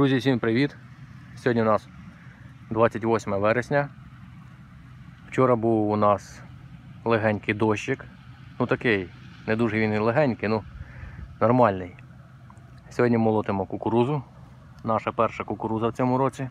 Друзі, всім привіт! Сьогодні у нас 28 вересня. Вчора був у нас легенький дощик. Ну такий, не дуже він і легенький, ну нормальний. Сьогодні молотимо кукурузу. Наша перша кукуруза в цьому році.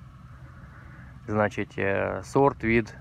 Значить, е, сорт від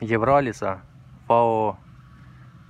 Євраліса ФАО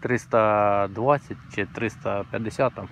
320 чи 350 там.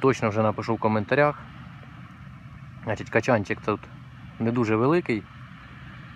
Точно вже напишу в коментарях. Значить, качанчик тут не дуже великий,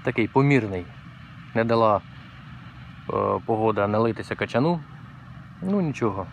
такий помірний. Не дала е, погода налитися качану. Ну нічого.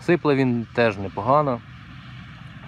Сипле він теж непогано.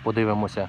Подивимося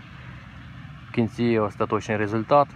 в кінці остаточний результат.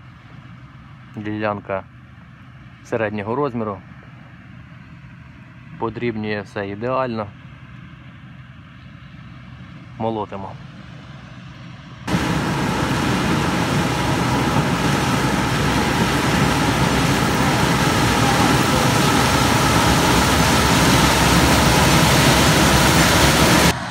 Ділянка середнього розміру. Подрібнює все ідеально. Молотимо.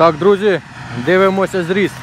Так, друзі, дивимося зріст.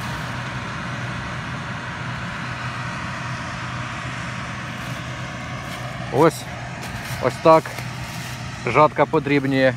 Ось ось так жатка подрібнює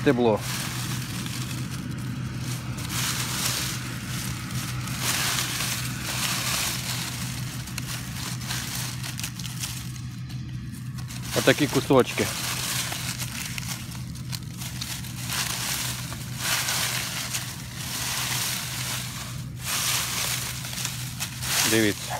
стебло. Отакі кусочки. Дивіться.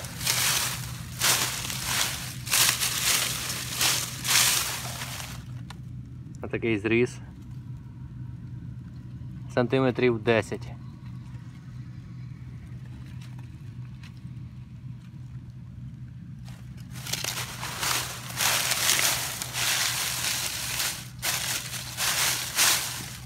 Отакий зріз. Сантиметрів 10.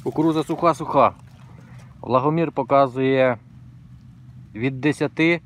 Кукуруза суха-суха. Влагомір показує від 10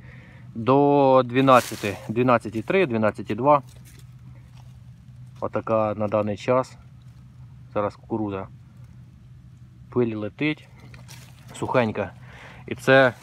до 12, 12,3, 12,2. Отака на даний час. Зараз кукуруза. Пиль летить, сухенька. І це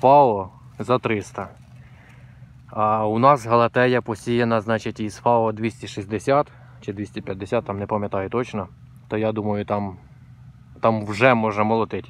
ФАО за 300. А у нас галатея посіяна, значить, із ФАО 260 чи 250, там не пам'ятаю точно. То я думаю, там, там вже можна молотити.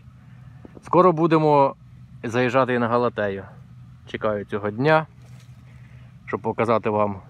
Скоро будемо заїжджати на галатею. Чекаю цього дня, щоб показати вам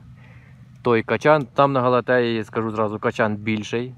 той качан. Там на Галатеї, скажу зразу, качан більший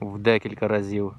в декілька разів.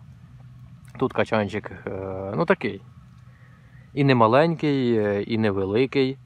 Тут качанчик е, ну такий. І не маленький, е, і не великий,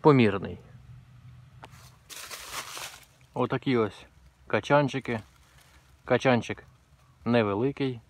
помірний. Отакі ось качанчики. Качанчик невеликий.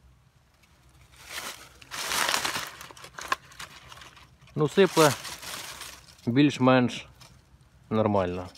Ну, сипле більш-менш нормально.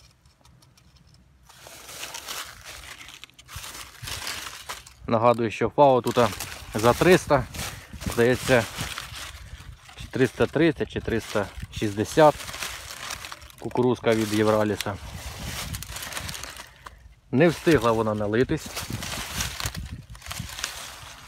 Нагадую, що ФАО тут за 300, здається, 330 чи 360 кукурузка від Євраліса. Не встигла вона налитись.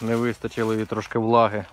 Не вистачило їй трошки влаги.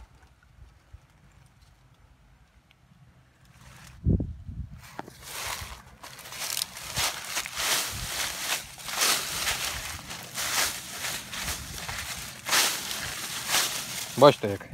Бачите як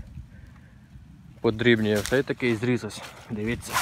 подрібнює все такий зріз. Дивіться.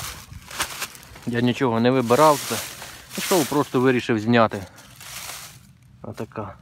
Я нічого не вибирав, це пішов, просто вирішив зняти. Отака.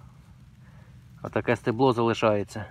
Отаке стебло залишається.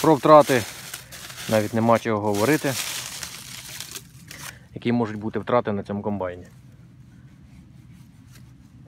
Про втрати навіть нема чого говорити. Які можуть бути втрати на цьому комбайні.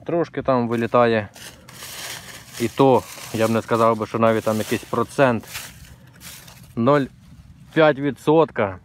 Трошки там вилітає і то, я б не сказав би, що навіть там якийсь процент 0,5%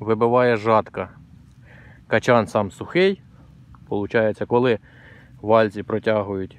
вибиває жатка. Качан сам сухий. Получається, коли вальці протягують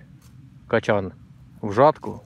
качан в жатку,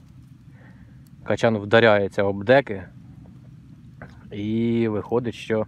качан вдаряється об деки і виходить, що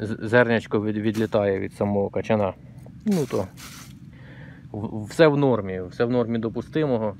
зернячко від- відлітає від самого качана. Ну то все в нормі, все в нормі допустимого.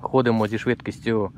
Ходимо зі швидкістю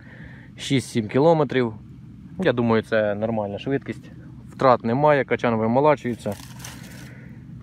6-7 кілометрів. Я думаю, це нормальна швидкість. Втрат немає, качан вимолачується.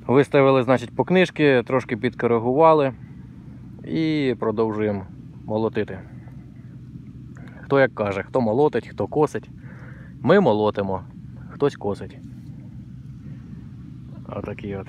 Виставили, значить, по книжки, трошки підкоригували і продовжуємо молотити. Хто як каже, хто молотить, хто косить. Ми молотимо, хтось косить. Отакі от.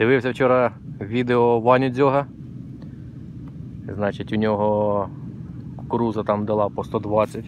Дивився вчора відео Ваню Дзьога. Значить, у нього кукуруза там дала по 120.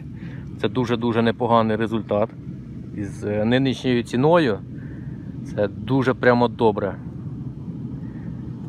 Це дуже-дуже непоганий результат. Із е, нинішньою ціною це дуже прямо добре.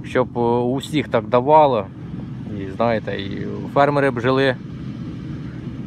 Щоб е, у всіх так давало, і знаєте, і фермери б жили,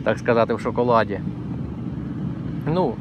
так сказати, в шоколаді. Ну,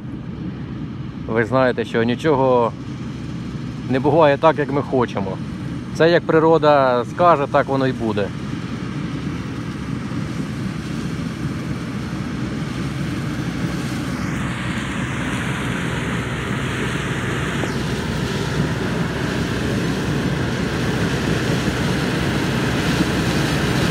ви знаєте, що нічого не буває так, як ми хочемо. Це як природа скаже, так воно й буде.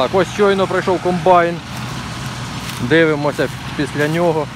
Так, ось щойно прийшов комбайн. Дивимося після нього.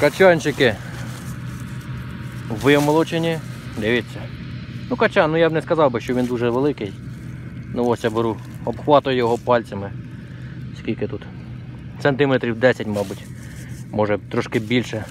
Качанчики вимолочені. Дивіться. Ну, качан, ну я б не сказав би, що він дуже великий. Ну ось я беру, обхватую його пальцями. Скільки тут? Сантиметрів 10, мабуть. Може трошки більше.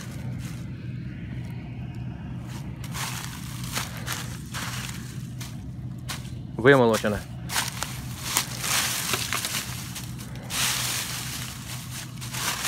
Вимолочене.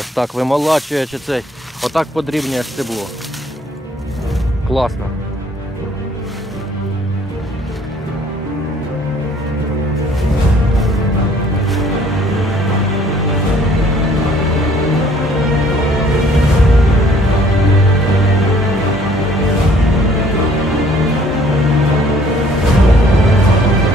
Ось так вимолачує цей. Отак подрібнює стебло.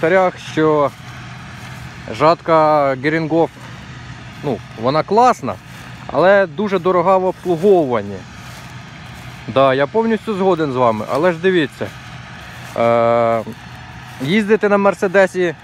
Коментарях, що жатка Герінгоф, ну, вона класна, але дуже дорога в обслуговуванні. Да, я повністю згоден з вами, але ж дивіться. Е, їздити на Мерседесі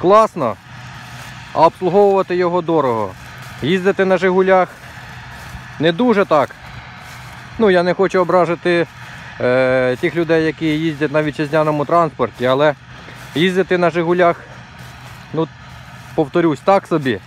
класно, а обслуговувати його дорого. Їздити на Жигулях не дуже так. Ну, я не хочу ображити е, тих людей, які їздять на вітчизняному транспорті, але їздити на Жигулях, ну, повторюсь, так собі,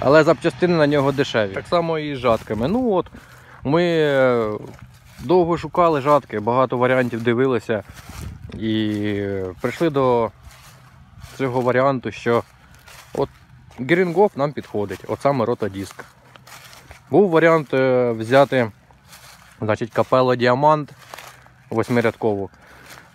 але запчастини на нього дешеві. Так само і з жатками. Ну от, ми е, довго шукали жатки, багато варіантів дивилися і прийшли до цього варіанту, що от Герінгоф нам підходить, от саме ротодиск. Був варіант е, взяти значить, капело Діамант восьмирядкову,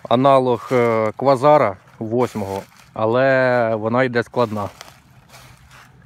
аналог е, Квазара 8 але вона йде складна.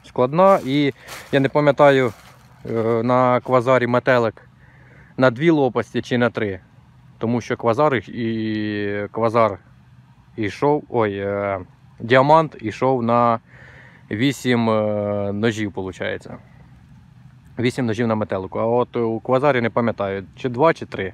Складна і я не пам'ятаю е, на квазарі метелик на дві лопасті чи на три. Тому що квазар і квазар ішов, ой, е, діамант ішов на 8 е, ножів, виходить. 8 ножів на метелику. А от у квазарі не пам'ятаю, чи 2, чи 3.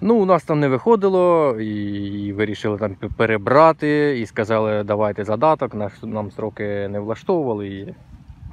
Ну, у нас там не виходило, і вирішили там перебрати, і сказали, давайте задаток, наш, нам строки не влаштовували. І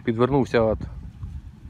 підвернувся от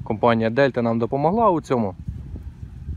компанія Дельта нам допомогла у цьому.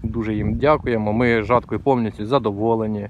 Дуже їм дякуємо. Ми жаткою повністю задоволені.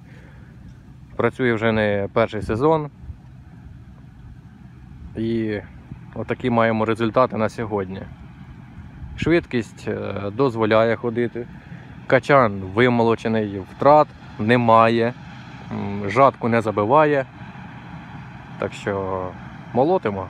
Працює вже не перший сезон. І отакі маємо результати на сьогодні. Швидкість е, дозволяє ходити. Качан вимолочений, втрат немає, жатку не забиває. Так що молотимо.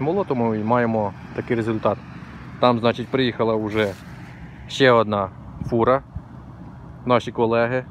Молотимо і маємо такий результат. Там, значить, приїхала вже ще одна фура. Наші колеги.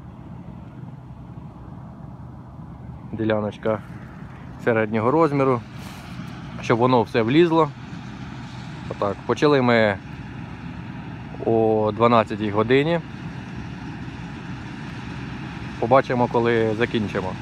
Діляночка середнього розміру. Щоб воно все влізло. Отак. Почали ми о 12 годині. Побачимо, коли закінчимо.